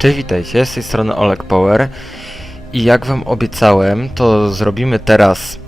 Cześć, witajcie, z tej strony Oleg Power. I jak wam obiecałem, to zrobimy teraz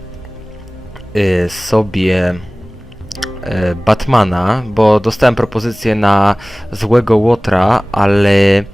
y, sobie y, Batmana, bo dostałem propozycję na złego Łotra, ale y,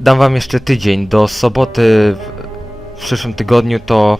dam wam jeszcze tydzień, do soboty w, w przyszłym tygodniu to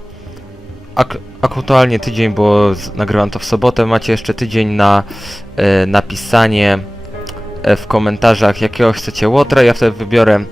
ak aktualnie tydzień, bo nagrywam to w sobotę, macie jeszcze tydzień na y, napisanie w komentarzach jakiego chcecie łotra, ja wtedy wybiorę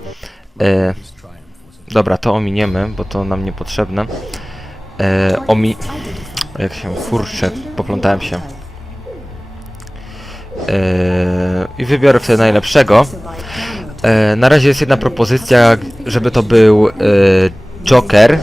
e, dobra, to ominiemy, bo to nam niepotrzebne. E, omi... jak się, kurczę, poplątałem się. E, i wybiorę wtedy najlepszego. E, na razie jest jedna propozycja, żeby to był e, Joker, e,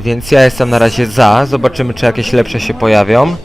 więc ja jestem na razie za, zobaczymy czy jakieś lepsze się pojawią.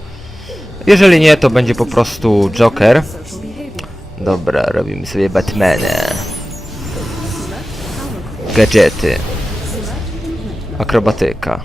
Jeżeli nie, to będzie po prostu Joker Dobra, robimy sobie Batmana. Gadżety. Akrobatyka.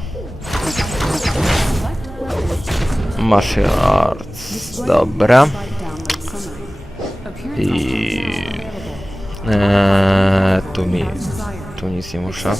Martial arts. Dobra. I... Eee, tu mi... Tu nic nie muszę.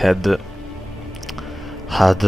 Head. Head.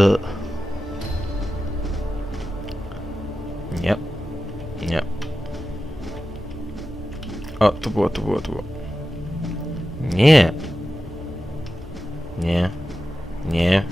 Nie. Nie. O, tu było, tu było, tu było. Nie. Nie. Nie.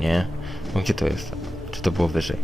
Nie. No gdzie to jest? Czy to było wyżej?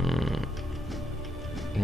Mm.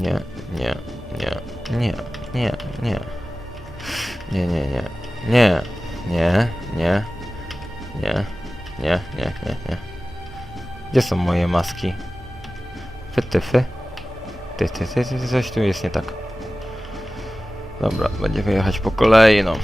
Nie, nie, nie, nie, nie, nie. Nie, nie, nie. Nie. Nie, nie. Nie. Nie, nie, nie, nie. Gdzie są moje maski? Wytyfy? Ty, ty, ty, ty, coś tu jest nie tak. Dobra, będziemy jechać po kolei, no.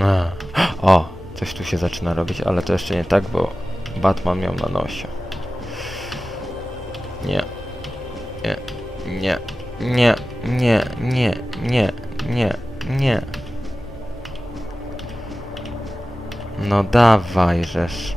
A. O, coś tu się zaczyna robić, ale to jeszcze nie tak, bo Batman miał na nosie. Nie. Nie. Nie. Nie. Nie. Nie. Nie. Nie. Nie. No dawaj, żeż.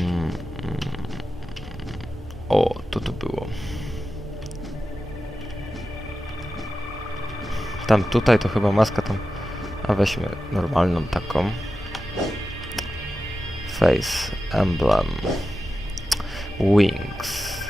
Mm, mm. O, to tu było. Tam tutaj to chyba maska tam. A weźmy normalną taką. Face emblem. Wings.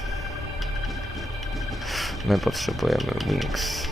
My potrzebujemy wings.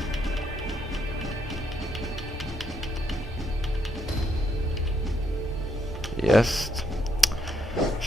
Jest.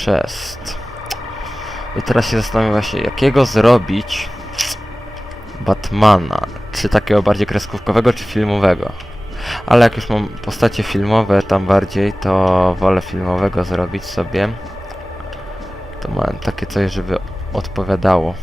Chest. I teraz się zastanawiam właśnie, jakiego zrobić Batmana. Czy takiego bardziej kreskówkowego, czy filmowego. Ale jak już mam postacie filmowe tam bardziej, to wolę filmowego zrobić sobie. To mam takie coś, żeby odpowiadało.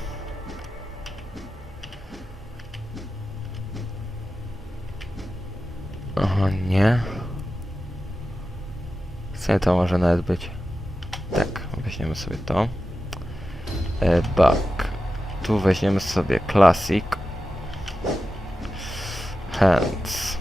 Aha, nie. Co to może nawet być? Tak, weźmiemy sobie to. E, back. Tu weźmiemy sobie classic. Hands.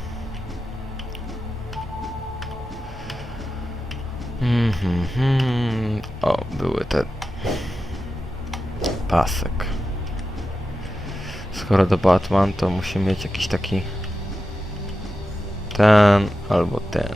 Mhm, mhm. O, były te... Pasek. Skoro do Batman, to musi mieć jakiś taki... Ten albo ten.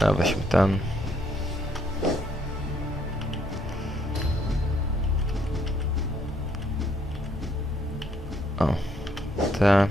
A weźmy ten. Te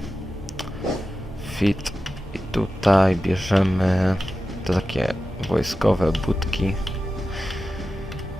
fit i tutaj bierzemy te takie wojskowe budki.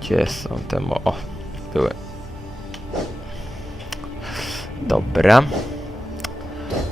Gdzie są te mo... O, były. Dobra.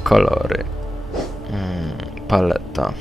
Kolory. Mm, paleta.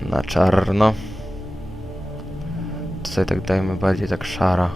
Na czarno. Tutaj tak dajmy bardziej tak szara.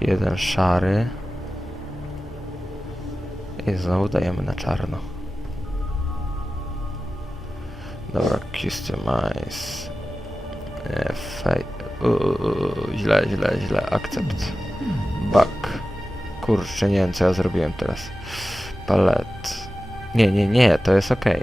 Jeden szary. I znowu dajemy na czarno. Dobra, customize. Nie, fej. Źle, źle, źle. Akcept. Back. Kurczę, nie wiem co ja zrobiłem teraz. Palet. Nie, nie, nie, to jest ok. E,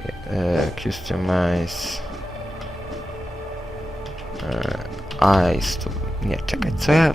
customize. E, eyes. Tu. Nie, czekaj, co ja...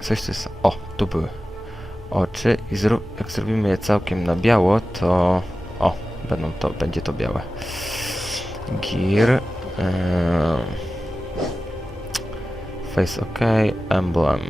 coś tu jest... O, tu były oczy i jak zrobimy je całkiem na biało, to... O, będą to, będzie to białe. Gear. em, face OK, emblem.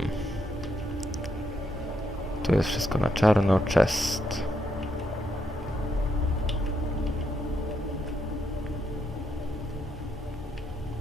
Tu jest wszystko na czarno, chest.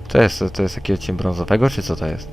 To jest, to jest jakiegoś cień brązowego, czy co to jest?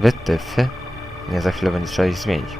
Wytyfy? Nie, za chwilę będzie trzeba ich zmienić.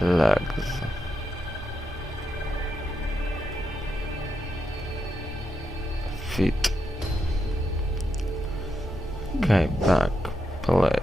Legs. Fit. Okay, back plate.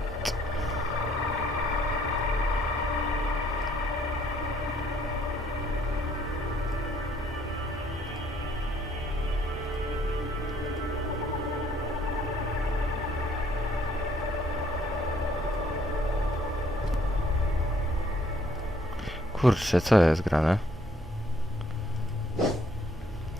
Kurczę, co jest grane?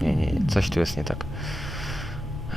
Nie, nie, nie, coś tu jest nie tak.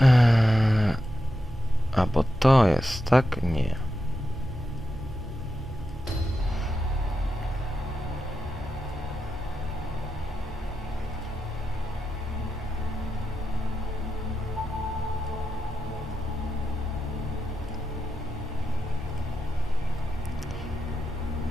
Eee, a bo to jest, tak? Nie.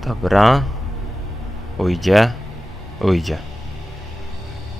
Dobra. Ujdzie. Ujdzie.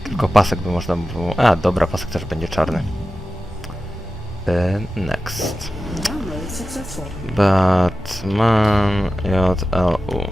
Tylko pasek by można było... A, dobra, pasek też będzie czarny. E, next. Batman JLU.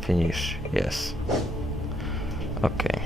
Finish, yes. Okej.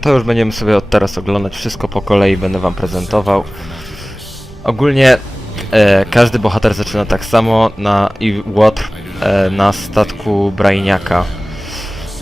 To już będziemy sobie od teraz oglądać wszystko po kolei, będę wam prezentował. Ogólnie e, każdy bohater zaczyna tak samo na i Łotr e, na statku Brainiaka,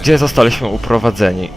gdzie zostaliśmy uprowadzeni.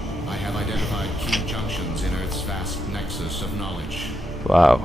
Wow.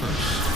First.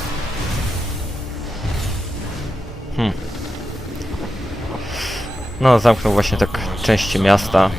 No, zamknął właśnie tak części miasta.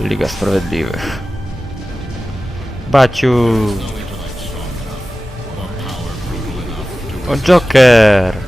Liga Sprawiedliwych. Baciu! No intellect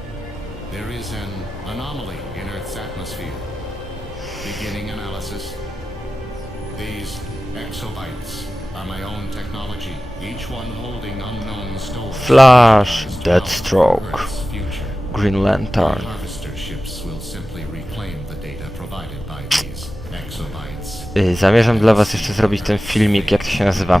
provided by these exobytes. Y, Zamierzam dla was jeszcze zrobić ten filmik, jak to się nazywa.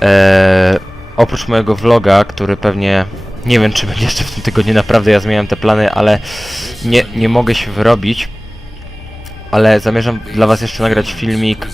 Eee, oprócz mojego vloga, który pewnie... Nie wiem, czy będzie jeszcze w tym tygodniu, naprawdę ja zmieniam te plany, ale nie, nie mogę się wyrobić. Ale zamierzam dla was jeszcze nagrać filmik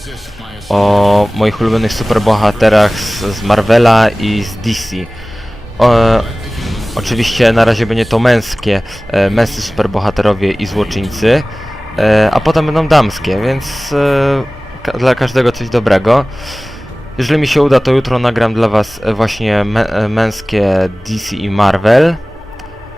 o moich ulubionych superbohaterach z, z Marvela i z DC. Oczywiście na razie będzie to męskie, e, męscy superbohaterowie i złoczyńcy, e, a potem będą damskie, więc e, ka dla każdego coś dobrego. Jeżeli mi się uda, to jutro nagram dla was właśnie e, męskie DC i Marvel,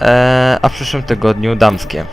e, a w przyszłym tygodniu damskie.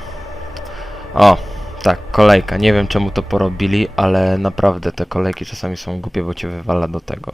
O, tak, kolejka. Nie wiem czemu to porobili, ale naprawdę te kolejki czasami są głupie, bo cię wywala do tego.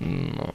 No.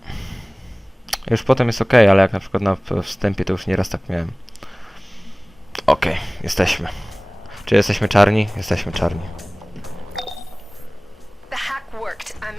Już potem jest ok, ale jak na przykład na wstępie to już nieraz tak miałem. Okej, jesteśmy. Czy jesteśmy czarni? Jesteśmy czarni.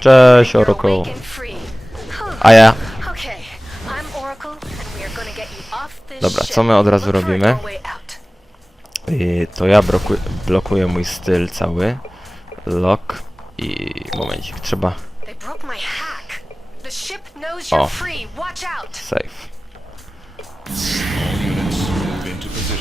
Cześć, Oracle. A ja? Dobra, co my od razu robimy? I to ja bloku blokuję mój styl cały. Lock i momencik, trzeba O. position.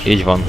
Idź won.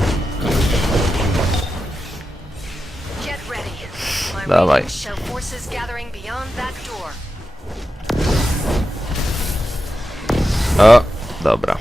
Dawaj. O, dobra.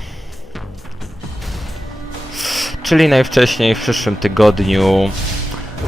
Czyli najwcześniej w przyszłym tygodniu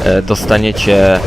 e, dostaniecie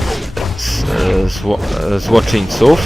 z, e, zło, e, złoczyńców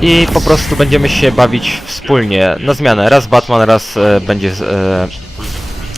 i po prostu będziemy się bawić wspólnie na zmianę. Raz Batman, raz e, będzie e,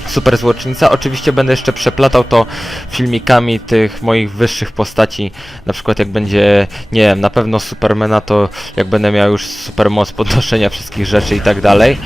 super złoczyńca. Oczywiście będę jeszcze przeplatał to filmikami tych moich wyższych postaci. Na przykład jak będzie, nie wiem, na pewno Supermana, to jak będę miał już super moc podnoszenia wszystkich rzeczy i tak dalej,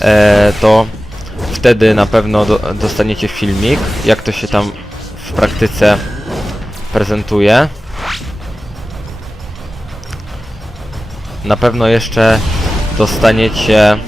e, to wtedy na pewno do, dostaniecie filmik, jak to się tam w praktyce prezentuje. Na pewno jeszcze dostaniecie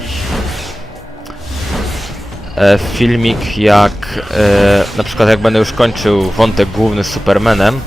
e, filmik jak e, na przykład jak będę już kończył wątek główny z Supermanem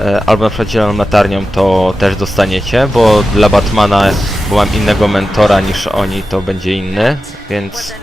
e, albo na przykład zieloną latarnią to też dostaniecie, bo dla Batmana, bo mam innego mentora niż oni, to będzie inny, więc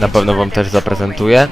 Na pewno wam też zaprezentuję.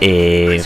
I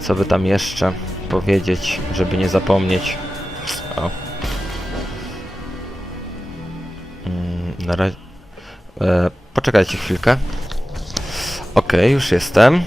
co by tam jeszcze powiedzieć, żeby nie zapomnieć. O. Mm, na razie... E, poczekajcie chwilkę. Okej, już jestem.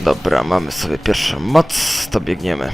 Dobra, mamy sobie pierwszą moc, to biegniemy.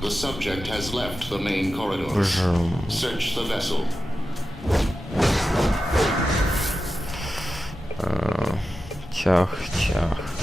The subject has left the main corridor. Brzum. Search the vessel. Ciach, ciach.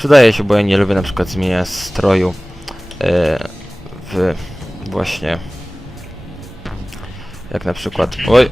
Przydaje się, bo ja nie lubię na przykład zmieniać stroju e, w właśnie jak na przykład oj,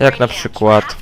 Jak na przykład-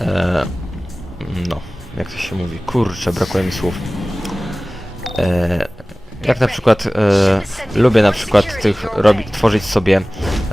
e, no, jak to się mówi, kurczę, brakuje mi słów. E, jak na przykład e, lubię na przykład tych robi, tworzyć sobie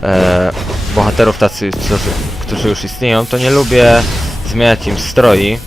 e, bohaterów tacy, którzy, którzy już istnieją, to nie lubię zmieniać im stroi.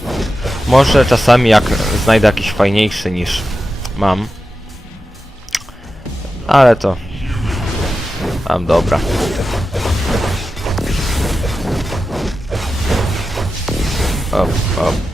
Może czasami jak znajdę jakiś fajniejszy niż mam. Ale to mam dobra. Op, op.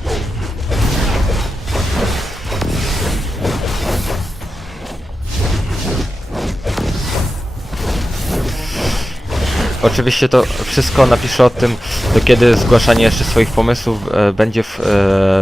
Oczywiście to wszystko napiszę o tym, do kiedy zgłaszanie jeszcze swoich pomysłów e, będzie w, e,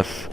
w,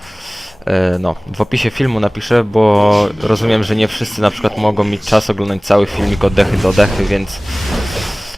e, no, w opisie filmu napiszę, bo rozumiem, że nie wszyscy na przykład mogą mieć czas oglądać cały filmik od dechy do dechy, więc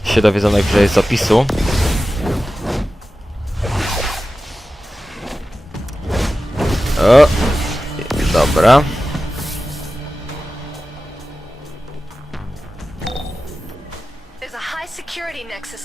się dowiedzą najwyżej z opisu. O, dobra.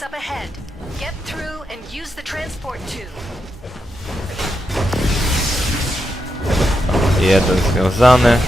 Nexus up ahead. Get through and use the transport tube. Jeden związany.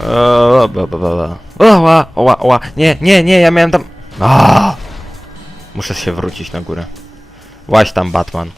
O, ba, ba, ba, ba. Oła, oła, oła. Nie, nie, nie, ja miałem tam... A! Muszę się wrócić na górę. Łaź tam, Batman.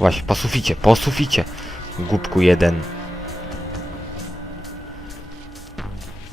Łaź, po suficie, po suficie. Głupku jeden.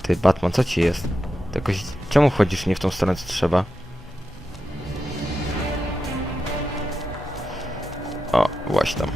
Ty, Batman, co ci jest? Jakoś... Czemu wchodzisz nie w tą stronę, co trzeba? O, właśnie tam.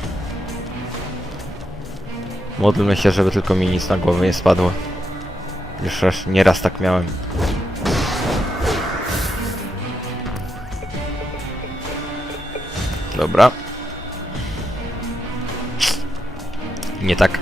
Modlmy się, żeby tylko mi nic na głowę nie spadło. Już raz, nieraz tak miałem. Dobra. Nie tak.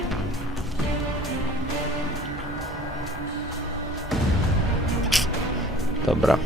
Dobra.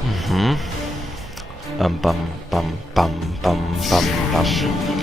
Mhm. Pam pam pam pam pam pam pam.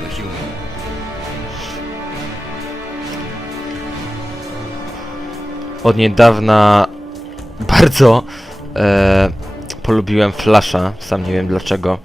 The human. Od niedawna bardzo e, polubiłem Flasha, sam nie wiem dlaczego.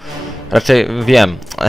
Raczej wiem.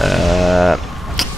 E,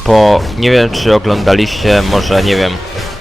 po, nie wiem czy oglądaliście, może nie wiem,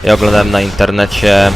ja oglądałem na internecie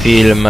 film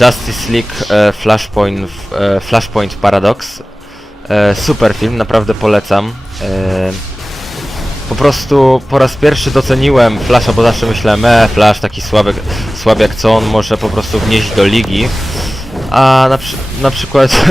Justice League e, Flashpoint, e, Flashpoint Paradox. E, super film, naprawdę polecam. E, po prostu po raz pierwszy doceniłem Flasha, bo zawsze myślałem, e, Flash taki słaby, słabiak, co on może po prostu wnieść do ligi. A na, na przykład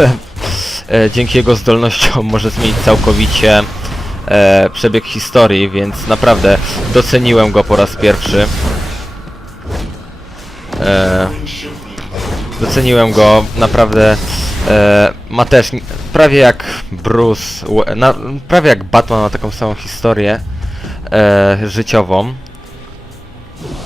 e, dzięki jego zdolnościom może zmienić całkowicie e, przebieg historii, więc naprawdę doceniłem go po raz pierwszy. E, doceniłem go, naprawdę e, ma też prawie jak Bruce, na, prawie jak Batman ma taką samą historię e, życiową,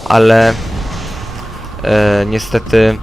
ale e, niestety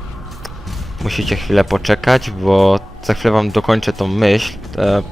musicie chwilę poczekać, bo za chwilę wam dokończę tą myśl. E,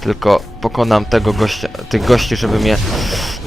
tylko pokonam tego gościa, tych gości, żeby mnie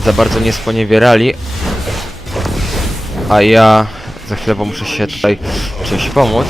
za bardzo nie sponiewierali. A ja za chwilę bo muszę się tutaj czymś pomóc.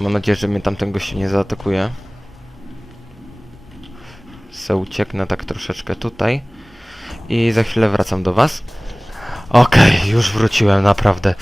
Mam nadzieję, że mnie tamten gość nie zaatakuje. Se ucieknę tak troszeczkę tutaj. I za chwilę wracam do was. Okej, już wróciłem, naprawdę.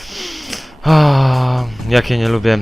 Ah, jak ja nie lubię,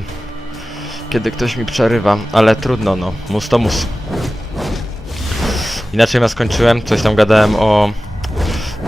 kiedy ktoś mi przerywa, ale trudno, no. Mus to mus. Inaczej ja skończyłem, coś tam gadałem o...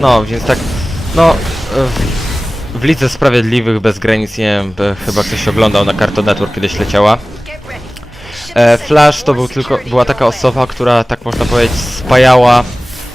No, więc tak, no... W, w Lidze Sprawiedliwych bez granic, nie wiem, chyba ktoś oglądał na Cartoon Network kiedyś leciała. E, Flash to był tylko, była taka osoba, która tak można powiedzieć spajała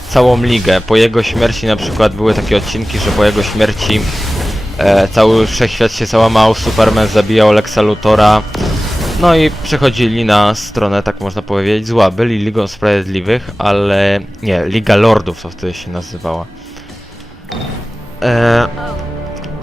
całą ligę. Po jego śmierci na przykład były takie odcinki, że po jego śmierci e, cały wszechświat się załamał, Superman zabijał Lexa Luthora. No i przechodzili na stronę, tak można powiedzieć, zła. Byli Ligą Sprawiedliwych, ale nie, Liga Lordów to wtedy się nazywała. E,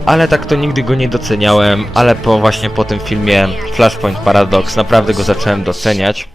ale tak to nigdy go nie doceniałem, ale po właśnie po tym filmie Flashpoint Paradox naprawdę go zacząłem doceniać.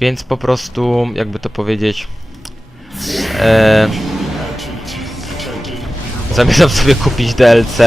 Więc po prostu, jakby to powiedzieć, e, zamierzam sobie kupić DLC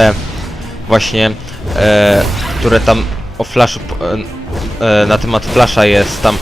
właśnie, e, które tam o Flashu, e, e, na temat Flasha jest tam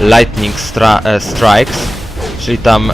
Lightning e, Strikes, czyli tam,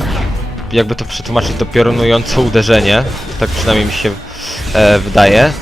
jakby to przetłumaczyć, to piorunujące uderzenie, tak przynajmniej mi się e, wydaje,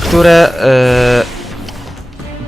które e,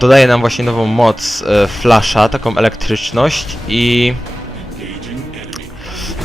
dodaje nam właśnie nową moc e, Flasha, taką elektryczność i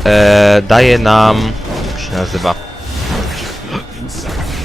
e, daje nam, jak się nazywa,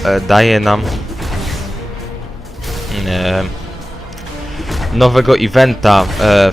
e, daje nam e, nowego eventa e,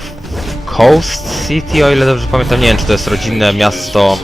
Coast City, o ile dobrze pamiętam, nie wiem czy to jest rodzinne miasto.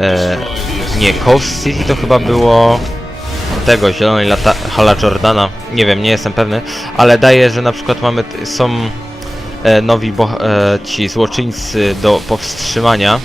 E, nie, Coast City to chyba było tego, zielonej lata hala Jordana, nie wiem, nie jestem pewny, ale daje, że na przykład mamy, są e, nowi boh- e, ci złoczyńcy do powstrzymania.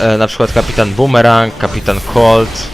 E, na przykład kapitan Boomerang, kapitan Colt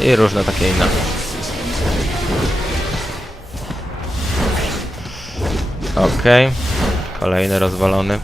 i różne takie inne. Okej, kolejny rozwalony.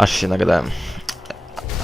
Aż się nagadałem.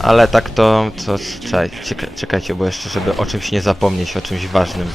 Ale tak to, to czekaj, czeka, czekajcie, bo jeszcze, żeby o czymś nie zapomnieć, o czymś ważnym.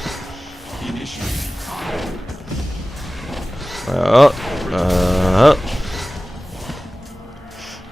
O, o.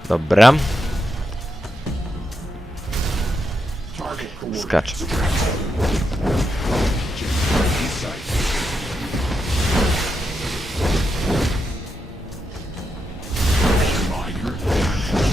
Dobra. Skacz.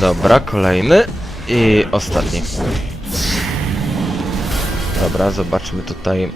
Dobra, kolejny i ostatni. Dobra, zobaczmy tutaj e,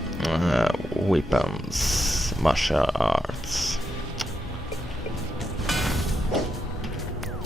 weapons, martial arts.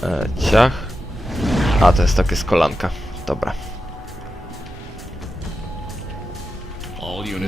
E, ciach. A, to jest takie z kolanka. Dobra.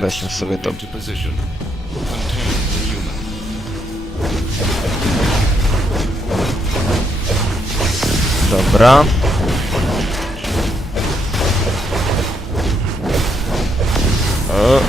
Weźmy sobie to. Dobra. O.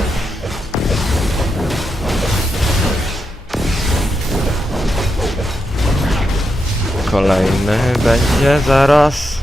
Kolejny będzie zaraz.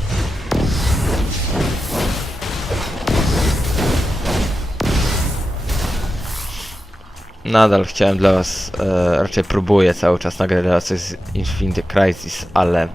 nadal chciałem dla was, e, raczej próbuję cały czas coś z Infinity Crisis, ale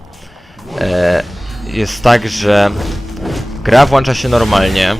e, jest tak, że gra włącza się normalnie,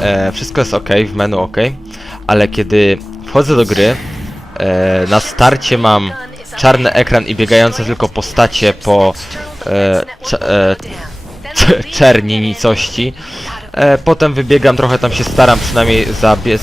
e, wszystko jest ok, w menu ok, ale kiedy wchodzę do gry, e, na starcie mam czarny ekran i biegające tylko postacie po e, e, czerni nicości. E, potem wybiegam, trochę tam się staram przynajmniej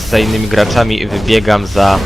za innymi graczami i wybiegam za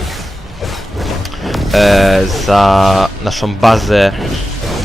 e, za naszą bazę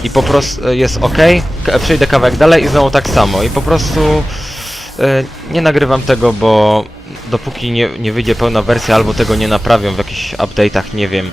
i po prostu e, jest ok, przejdę kawałek dalej i znowu tak samo i po prostu e, nie nagrywam tego, bo dopóki nie, nie wyjdzie pełna wersja albo tego nie naprawią w jakichś update'ach, nie wiem,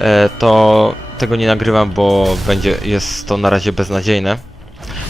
e, to tego nie nagrywam, bo będzie, jest to na razie beznadziejne.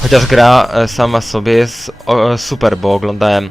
Chociaż gra sama sobie jest super, bo oglądałem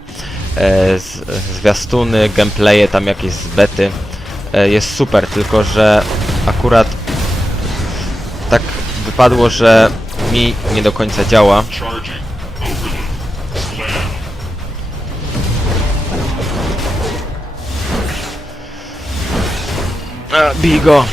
zwiastuny, gameplaye, tam jakieś bety. Jest super, tylko że akurat tak wypadło, że mi nie do końca działa. A.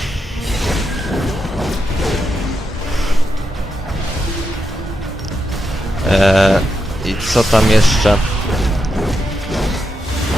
Eee, I co tam jeszcze?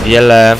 Wiele...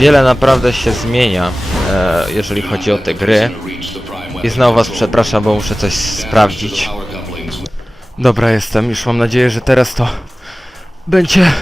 Wiele naprawdę się zmienia, e, jeżeli chodzi o te gry. I znowu was przepraszam, bo muszę coś sprawdzić. Dobra, jestem. Już mam nadzieję, że teraz to będzie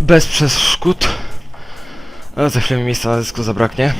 bez przeszkód. A za chwilę mi miejsca na dysku zabraknie.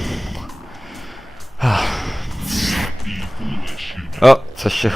O, coś się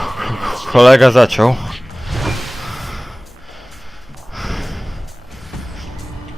kolega zaciął.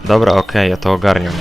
Dobra, okej, ja to ogarniam.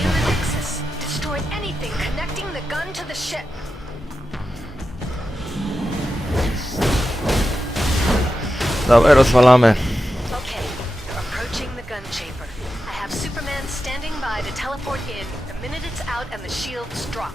Shields drop.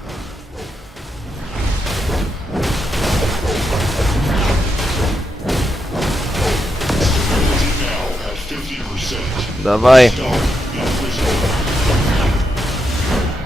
Dawaj.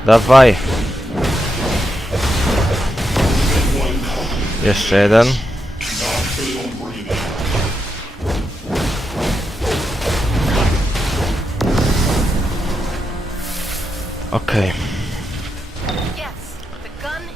Dawaj. Jeszcze jeden. Okej,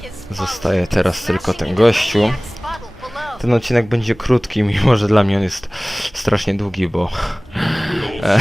is zostaje teraz tylko ten gościu. Ten odcinek będzie krótki, mimo że dla mnie on jest strasznie długi, bo e,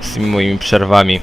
z tymi moimi przerwami.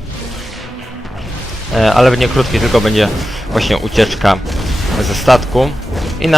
E, ale nie krótki, tylko będzie właśnie ucieczka ze statku. I,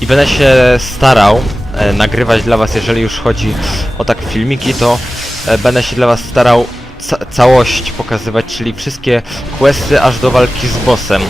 i będę się starał e, nagrywać dla was, jeżeli już chodzi o tak filmiki, to e, będę się dla was starał ca całość pokazywać, czyli wszystkie questy aż do walki z bossem.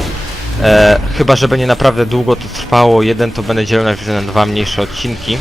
E, chyba, że będzie naprawdę długo to trwało, jeden to będę dzielił na dwa mniejsze odcinki.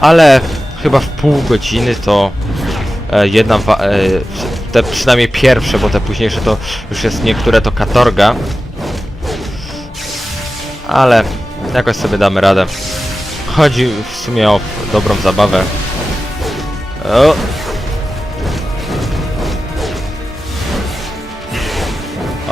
Ale chyba w pół godziny to e, jedna, e, te przynajmniej pierwsze, bo te późniejsze to już jest niektóre to katorga. Ale jakoś sobie damy radę. Chodzi w sumie o dobrą zabawę. O.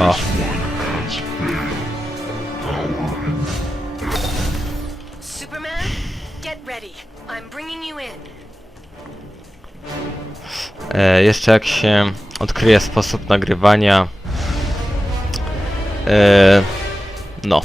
O. Superman, get ready. I'm bringing you in. E, jeszcze jak się odkryje sposób nagrywania. E, no.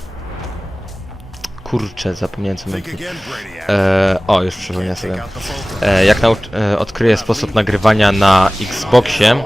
Kurczę, zapomniałem co Brainiac. E, o, już przypomniałem sobie. E, jak e, odkryję sposób nagrywania na Xboxie,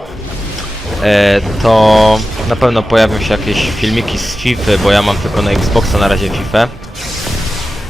to na pewno pojawią się jakieś filmiki z FIFA, bo ja mam tylko na Xboxa na razie FIFA.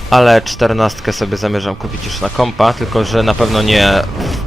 Ale 14 sobie zamierzam kupić już na kompa, tylko że na pewno nie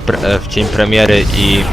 w, e, w dzień premiery i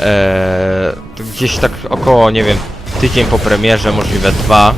e, gdzieś tak około, nie wiem, tydzień po premierze, możliwe dwa.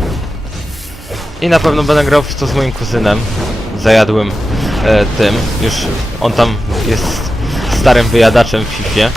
I na pewno będę grał w to z moim kuzynem, zajadłym e, tym, już on tam jest starym wyjadaczem w FIFA.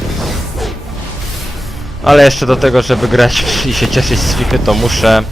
Ale jeszcze do tego, żeby grać i się cieszyć z FIFA, to muszę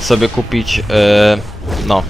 sobie kupić, e, no,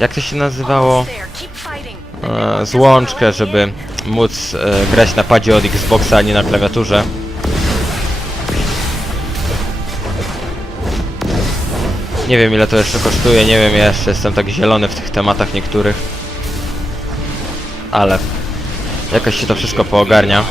jak to się nazywało? E, złączkę, żeby móc e, grać na padzie od Xboxa, a nie na klawiaturze. Nie wiem ile to jeszcze kosztuje, nie wiem, ja jeszcze jestem tak zielony w tych tematach niektórych. Ale jakoś się to wszystko poogarnia.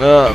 No.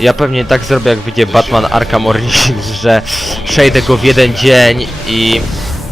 Ja pewnie tak zrobię jak wyjdzie Batman Arkham Origins, że przejdę go w jeden dzień i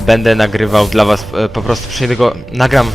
będę nagrywał dla was, e, po prostu przejdę go, nagram,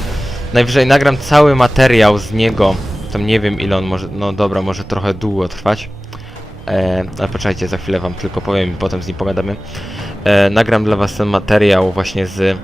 najwyżej nagram cały materiał z niego. Tam nie wiem ile on może, no dobra, może trochę długo trwać. E, ale poczekajcie, za chwilę wam tylko powiem i potem z nim pogadamy. E, nagram dla was ten materiał właśnie z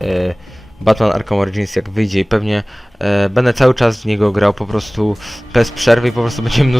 e, Batman Arkham Origins jak wyjdzie i pewnie e, będę cały czas w niego grał po prostu bez przerwy i po prostu będzie mnóstwo